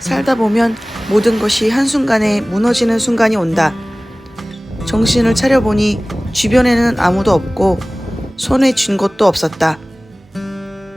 살다 보면 모든 것이 한순간에 무너지는 순간이 온다. 정신을 차려보니 주변에는 아무도 없고 손에 쥔 것도 없었다.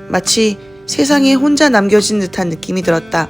마치 세상에 혼자 남겨진 듯한 느낌이 들었다.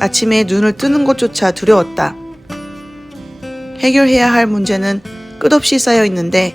아침에 눈을 뜨는 것조차 두려웠다. 해결해야 할 문제는 끝없이 쌓여 있는데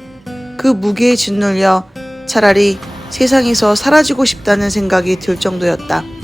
그 무게에 짓눌려 차라리 세상에서 사라지고 싶다는 생각이 들 정도였다.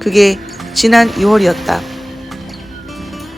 그게 지난 2월이었다.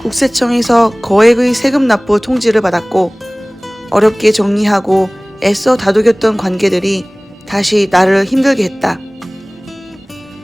국세청에서 거액의 세금 납부 통지를 받았고 어렵게 정리하고 애써 다독였던 관계들이 다시 나를 힘들게 했다.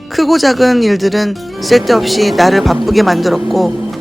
크고 작은 일들은 쓸데없이 나를 바쁘게 만들었고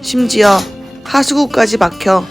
심지어 하수구까지 막혀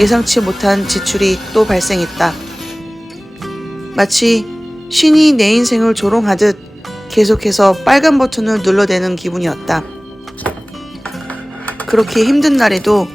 예상치 못한 지출이 또 발생했다. 마치 신이 내 인생을 조롱하듯 계속해서 빨간 버튼을 눌러대는 기분이었다. 그렇게 힘든 날에도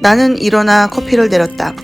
나는 일어나 커피를 내렸다.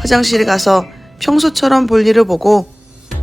화장실에 가서 평소처럼 볼일을 보고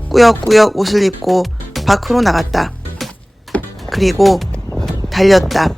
꾸역꾸역 옷을 입고 밖으로 나갔다. 그리고 달렸다.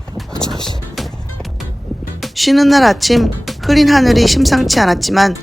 쉬는 날 아침 흐린 하늘이 심상치 않았지만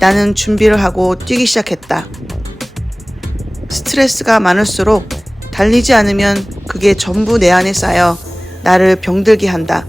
나는 준비를 하고 뛰기 시작했다. 스트레스가 많을수록 달리지 않으면 그게 전부 내 안에 쌓여 나를 병들게 한다.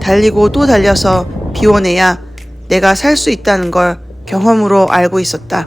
달리고 또 달려서 비워내야 내가 살 수 있다는 걸 경험으로 알고 있었다.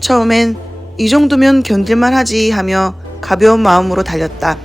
처음엔 이 정도면 견딜만 하지 하며 가벼운 마음으로 달렸다.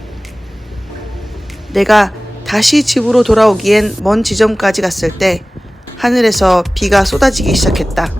내가 다시 집으로 돌아오기엔 먼 지점까지 갔을 때 하늘에서 비가 쏟아지기 시작했다.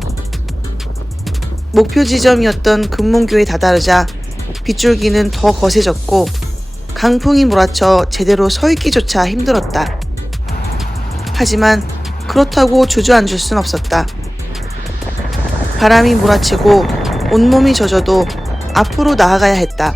목표 지점이었던 금문교에 다다르자 빗줄기는 더 거세졌고 강풍이 몰아쳐 제대로 서 있기조차 힘들었다. 하지만 그렇다고 주저앉을 순 없었다. 바람이 몰아치고 온몸이 젖어도 앞으로 나아가야 했다.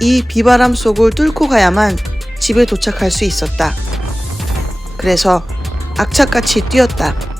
이 비바람 속을 뚫고 가야만 집에 도착할 수 있었다. 그래서 악착같이 뛰었다.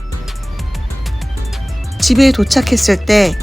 집에 도착했을 때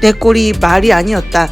내 꼴이 말이 아니었다.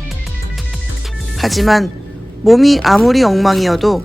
하지만 몸이 아무리 엉망이어도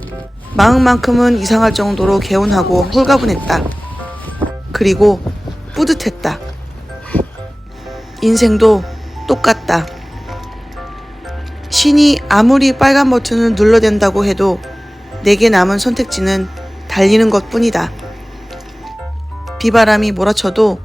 마음만큼은 이상할 정도로 개운하고 홀가분했다. 그리고 뿌듯했다. 인생도 똑같다. 신이 아무리 빨간 버튼을 눌러댄다고 해도 내게 남은 선택지는 달리는 것 뿐이다. 비바람이 몰아쳐도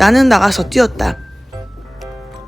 나는 나가서 뛰었다.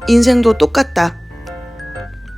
인생도 똑같다.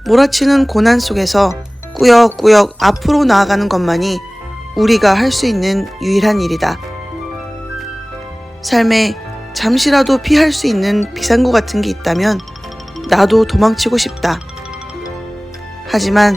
몰아치는 고난 속에서 꾸역꾸역 앞으로 나아가는 것만이 우리가 할 수 있는 유일한 일이다. 삶에 잠시라도 피할 수 있는 비상구 같은 게 있다면 나도 도망치고 싶다. 하지만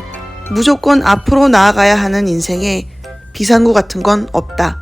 무조건 앞으로 나아가야 하는 인생에 비상구 같은 건 없다.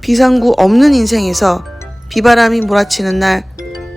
비상구 없는 인생에서 비바람이 몰아치는 날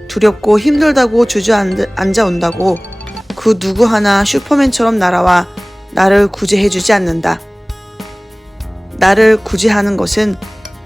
두렵고 힘들다고 주저앉아 온다고 그 누구 하나 슈퍼맨처럼 날아와 나를 구제해주지 않는다. 나를 구제하는 것은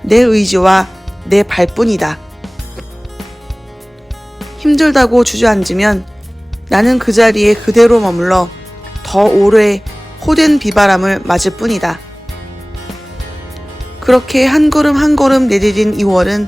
내 의지와 내 발뿐이다. 힘들다고 주저앉으면 나는 그 자리에 그대로 머물러 더 오래 호된 비바람을 맞을 뿐이다. 그렇게 한 걸음 한 걸음 내디딘 2월은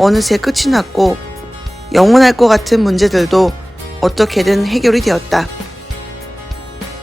어느새 끝이 났고 영원할 것 같은 문제들도 어떻게든 해결이 되었다.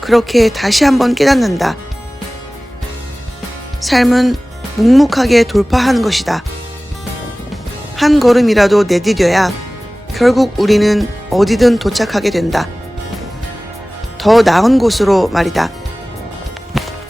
그렇게 다시 한번 깨닫는다. 삶은 묵묵하게 돌파하는 것이다. 한 걸음이라도 내디뎌야 결국 우리는 어디든 도착하게 된다. 더 나은 곳으로 말이다.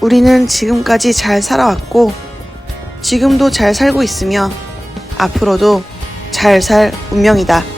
우리는 지금까지 잘 살아왔고, 지금도 잘 살고 있으며, 앞으로도 잘 살 운명이다.